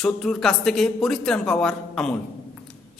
শত্রুর কাছ থেকে পরিত্রাণ পাওয়ার আমল।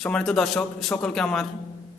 সম্মানিত দর্শক, সকলকে আমার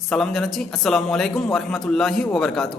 সালাম জানাচ্ছি। আসসালামু আলাইকুম ওরহমতুল্লাহি ওবরকাত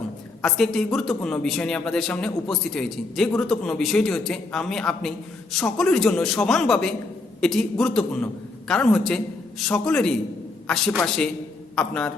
আজকে একটি গুরুত্বপূর্ণ বিষয় নিয়ে আপনাদের সামনে উপস্থিত হয়েছি। যে গুরুত্বপূর্ণ বিষয়টি হচ্ছে, আমি আপনি সকলের জন্য সমানভাবে এটি গুরুত্বপূর্ণ। কারণ হচ্ছে, সকলেরই আশেপাশে আপনার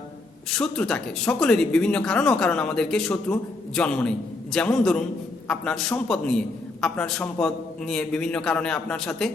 শত্রু থাকে। সকলেরই বিভিন্ন কারণ কারণ আমাদেরকে শত্রু জন্ম নেই যেমন ধরুন, আপনার সম্পদ নিয়ে। আপনার সম্পদ নিয়ে বিভিন্ন কারণে আপনার সাথে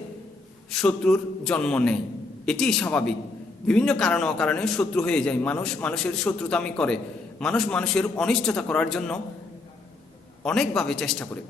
শত্রুর জন্ম নেয় এটি স্বাভাবিক। বিভিন্ন কারণ অকারণে শত্রু হয়ে যায়। মানুষ মানুষের শত্রুতামি করে। মানুষ মানুষের অনিষ্টতা করার জন্য অনেকভাবে চেষ্টা করে।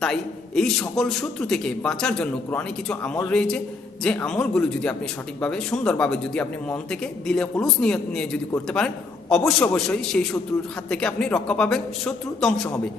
তাই এই সকল শত্রু থেকে বাঁচার জন্য কোরআনে কিছু আমল রয়েছে। যে আমলগুলো যদি আপনি সঠিকভাবে, সুন্দরভাবে যদি আপনি মন থেকে দিলে হলুস নিয়ে নিয়ে যদি করতে পারেন অবশ্য অবশ্যই সেই শত্রুর হাত থেকে আপনি রক্ষা পাবেন। শত্রু ধ্বংস হবে।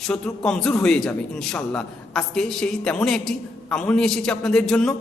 শত্রু কমজোর হয়ে যাবে, ইনশাল্লাহ। আজকে সেই তেমনই একটি আমল নিয়ে এসেছি আপনাদের জন্য।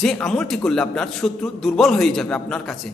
যে আমলটি করলে আপনার শত্রু দুর্বল হয়ে যাবে আপনার কাছে,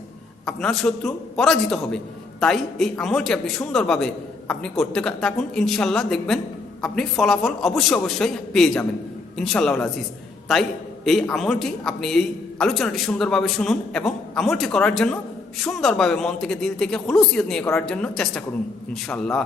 আপনার শত্রু পরাজিত হবে। তাই এই আমলটি আপনি সুন্দরভাবে আপনি করতে থাকুন, ইনশাল্লাহ দেখবেন আপনি ফলাফল অবশ্যই অবশ্যই পেয়ে যাবেন ইনশাল্লাহ আজিজ। তাই এই আমলটি আপনি এই আলোচনাটি সুন্দরভাবে শুনুন এবং আমলটি করার জন্য সুন্দরভাবে মন থেকে, দিল থেকে হলুসিয়ত নিয়ে করার জন্য চেষ্টা করুন, ইনশাল্লাহ।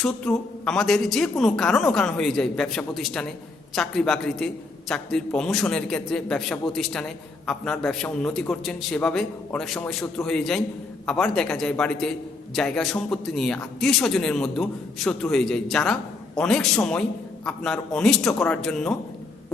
শত্রু আমাদের যে কোনো কারণ ও কারণ হয়ে যায় ব্যবসা প্রতিষ্ঠানে, চাকরি বাকরিতে চাকরির প্রমোশনের ক্ষেত্রে ব্যবসা প্রতিষ্ঠানে আপনার ব্যবসা উন্নতি করছেন, সেভাবে অনেক সময় শত্রু হয়ে যায় আবার দেখা যায় বাড়িতে জায়গা সম্পত্তি নিয়ে আত্মীয় স্বজনের মধ্যেও শত্রু হয়ে যায়, যারা অনেক সময় আপনার অনিষ্ট করার জন্য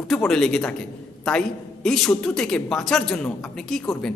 উঠে পড়ে লেগে থাকে। তাই এই শত্রু থেকে বাঁচার জন্য আপনি কি করবেন?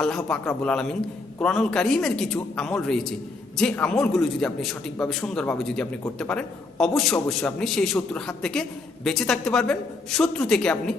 আল্লাহ পাকরাবুল আলমিন কোরআনুল কারিমের কিছু আমল রয়েছে। যে আমলগুলো যদি আপনি সঠিকভাবে, সুন্দরভাবে যদি আপনি করতে পারেন, অবশ্যই অবশ্যই আপনি সেই শত্রুর হাত থেকে বেঁচে থাকতে পারবেন। শত্রু থেকে আপনি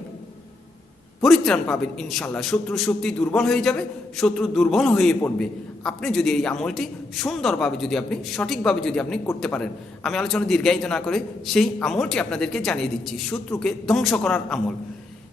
পরিত্রাণ পাবেন ইনশাল্লাহ শত্রু শক্তি দুর্বল হয়ে যাবে, শত্রু দুর্বল হয়ে পড়বে। আপনি যদি এই আমলটি সুন্দরভাবে যদি আপনি, সঠিকভাবে যদি আপনি করতে পারেন, আমি আলোচনা দীর্ঘায়িত না করে সেই আমলটি আপনাদেরকে জানিয়ে দিচ্ছি। শত্রুকে ধ্বংস করার আমল।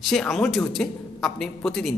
সেই আমলটি হচ্ছে, আপনি প্রতিদিন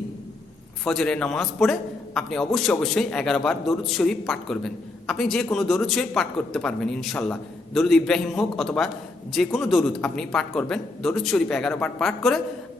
ফজরের নামাজ পড়ে, আপনি অবশ্যই অবশ্যই এগারো বার দরুদ শরীফ পাঠ করবেন। আপনি যে কোনো দরুদ শরীফ পাঠ করতে পারবেন ইনশাল্লাহ দরুদ ইব্রাহিম হোক অথবা যে কোনো দরুদ আপনি পাঠ করবেন, দরুদ শরীফ এগারো বার পাঠ করে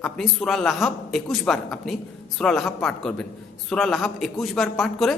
আপনি সুরা লাহাব একুশ বার আপনি সুরা লাহাব পাঠ করবেন। সুরা লাহাব একুশ বার পাঠ করে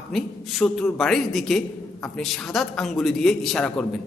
আপনি শত্রুর বাড়ির দিকে আপনি সাদাত আঙ্গুলি দিয়ে ইশারা করবেন।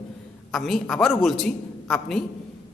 আমি আবারও বলছি, আপনি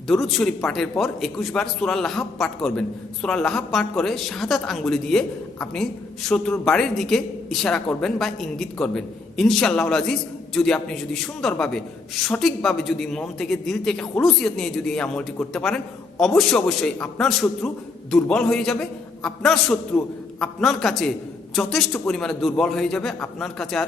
দরুদ শরীফ পাঠের পর একুশ বার সুরাল লাহাব পাঠ করবেন। সুরাল লাহাব পাঠ করে শাহাদাত আঙ্গুলি দিয়ে আপনি শত্রুর বাড়ির দিকে ইশারা করবেন বা ইঙ্গিত করবেন। ইনশাআল্লাহ আজিজ, যদি আপনি যদি সুন্দরভাবে, সঠিকভাবে যদি মন থেকে, দিল থেকে হলুসিয়ত নিয়ে যদি এই আমলটি করতে পারেন, অবশ্যই অবশ্যই আপনার শত্রু দুর্বল হয়ে যাবে। আপনার শত্রু আপনার কাছে যথেষ্ট পরিমাণে দুর্বল হয়ে যাবে। আপনার কাছে আর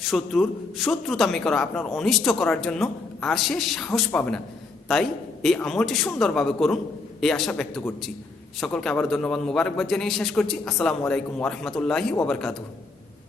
শত্রুর শত্রুতামি করা, আপনার অনিষ্ট করার জন্য আর সে সাহস পাবে না। তাই এই আমলটি সুন্দরভাবে করুন, এই আশা ব্যক্ত করছি। সকলকে আবার ধন্যবাদ মুবারকবাদ জানিয়ে শেষ করছি। আসসালামু আলাইকুম ওরহমতুল্লাহি ওবরকাতুহ